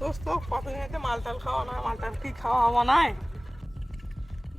দোস্ত কতদিন হতে মালটাল খাওয়া না মালটাল কি খাওয়া হওয়া নাই?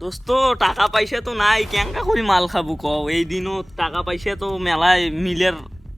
দোস্ত টাকা পয়সা তো নাই কেঙ্কা করি মাল খাব ক এই দিনও টাকা পয়সা তো মেলায় মিলের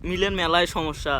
মিলের মেলায় সমস্যা।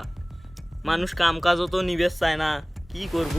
মানুষ কাম কাজও তো নিবেশ চায় না কি করব?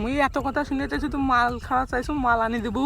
মুই এত কথা শুনেতেছি তুই মাল খাওয়া চাইছো মাল আনি দেবো।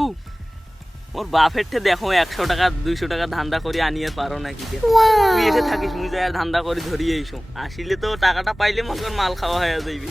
মোর বাপের ঠে দেখো একশো টাকা দুইশো টাকা ধান্দা করে আনিয়ে পারো নাকি। তুই এসে থাকিস মুই যাই আর ধান্দা করে ধরিয়ে এসো আসিলে তো টাকাটা পাইলে মনে মাল খাওয়া হয়ে যাইবি।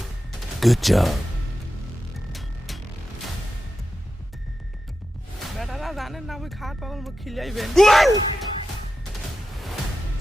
Good job. বেটারা না খিলাইবেন।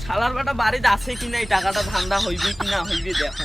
শালার বেটা বাড়িতে আছে কি নাই টাকাটা ধান্দা হইবে কি না হইবে দেখো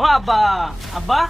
ও আব্বা আব্বা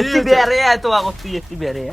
এতি বেরে আয় তো আগত তুই এতি বেরে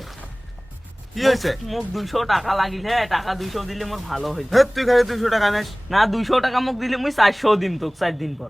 কি হয়েছে? মোক দুইশো টাকা লাগিলে টাকা দুইশো দিলে মোর ভালো হইবে হে তুই খালি দুশো টাকা নেস না দুইশো টাকা মোক দিলে মুই চারশো দিম তোক চার দিন পর।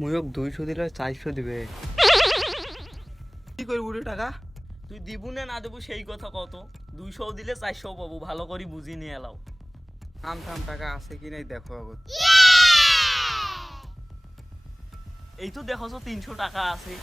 মুইক দুইশো দিলে চারশো দিবে। কি করবি রে টাকা? তুই দিবু না না দেবু সেই কথা কত দুইশো দিলে চারশো পাবো ভালো করে বুঝি নিয়ে এলাও। থাম থাম টাকা আছে কি নাই দেখো আগত এই তো দেখো তিনশো টাকা আছে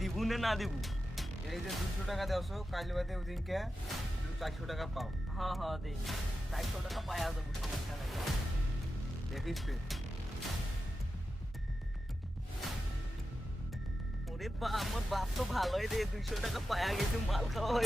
দিবু না না দিবু? এই যে দুশো টাকা দেওছো কাল বাদে ওদিনকে চারশো টাকা পাও। হ্যাঁ হ্যাঁ দে চারশো টাকা পায়া যাব সমস্যা নাই। দেখিস ওরে বা আমার বাপ তো ভালোই রে দুইশো টাকা পায়া গেছে মাল খাওয়া হয়ে।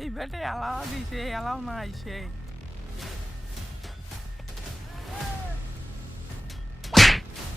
এই বেটে এলাও দিছে এলাও নাই সে।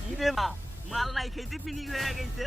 কি রে বা মাল নাই খেতে ফিনিশ হয়ে গেছে।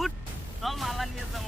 উঠ চল মালা নিয়ে যাব।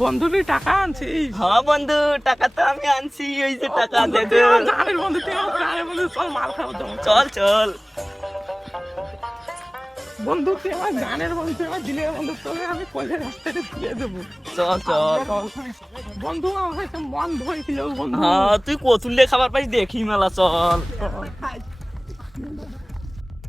বন্ধুটি টাকা আনছিস? হ্যাঁ বন্ধু টাকা তো আমি আনছি ওই যে টাকা। বন্ধু তুই বন্ধু চল মাল খাওয়া চল চল। বন্ধু তুই আমার জানের বন্ধু তুই আমার দিলের বন্ধু তোকে আমি কলের রাস্তাতে দিয়ে দেবো। চল চল বন্ধু আমার কাছে মন ভয় ছিল বন্ধু। হ্যাঁ তুই কতুললে খাবার পাইস দেখি মেলা চল।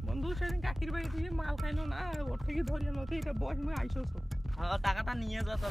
বন্ধু সেদিন কাকির বাড়ি থেকে মাল খাইলো না ওর থেকে ধরে নদী এটা বস মুই আইসো হ্যাঁ টাকাটা নিয়ে যা তো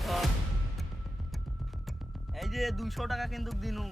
এই যে দুইশো টাকা কিন্তু দিনু।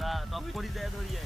যা টপ করি যায় ধরিয়ে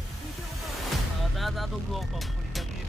হ্যাঁ, যা যা তো করি যা নিয়ে।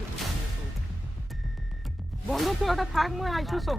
বন্ধু তুই ওটা থাক মুই আইসো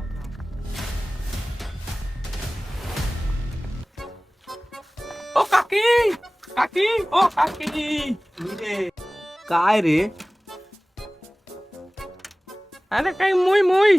ও কাকি কাকি ও কাকি। কায় রে? আরে কাই মুই মুই।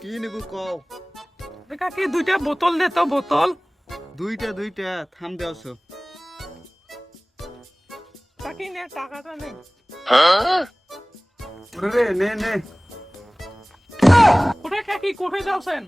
কি নিবু কও? আরে কাকি দুইটা বোতল দে তো বোতল। দুইটা দুইটা থাম দেওছো কাকি নে টাকাটা নেই রে নে নে। ওরে কাকি কোথায় যাচ্ছেন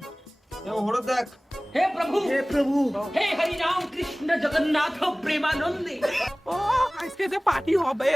ওরে দেখ। হে প্রভু। হে প্রভু। হে হরি রাম কৃষ্ণ জগন্নাথ প্রেমানন্দে। ও আজকে যে পার্টি হবে।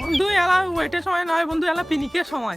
বন্ধু এলা ওয়েটের সময় নয় বন্ধু এলা পিনিকের সময়।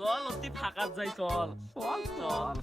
চল অতি ফাঁকা যাই চল। চল চল।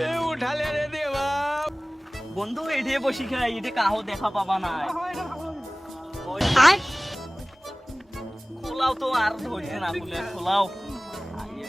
এ উঠালে রে দেবা। বন্ধু এটে বসি খাই এটা কাহো দেখা পাবা না খোলাও তো আর ধরছে না বলে খোলাও। আইয়ে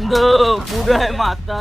বান্ধব বুড়ায় মাতা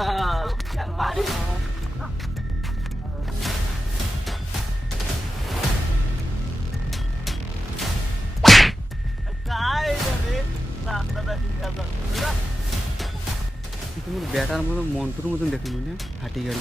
তোমার মতো মন্ত্র মতন দেখুন না হাঁটি গেল।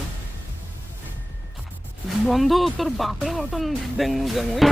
বন্ধু তোর বাপের মতন হ্যাঁ?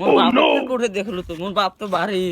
oh দেখল তো? মোর বাপ তো বাড়ি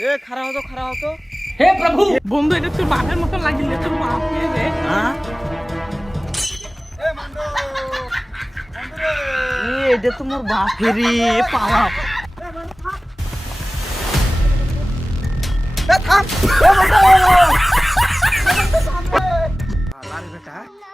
এ খারাপ হতো খারাপ হতো। হে প্রভু! বন্ধু এটা তোর বাপের মতো লাগিলে তোর মাপ কে রে? হ্যাঁ? এটা তো মোর বাপেরই পাওয়া।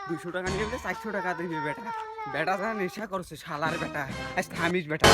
দুশো টাকা নিয়ে চারশো টাকা দিবি বেটা। বেটা যা নেশা করছে শালার বেটা। আজ থামিস বেটা।